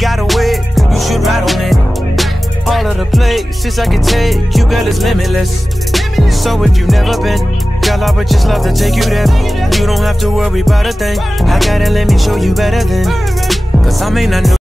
got a whip, you should ride on it. All of the places I can take you, girl, is limitless. So if you've never been, girl, I would just love to take you there. You don't have to worry about a thing. I gotta let me show you better than. Cause I may not know.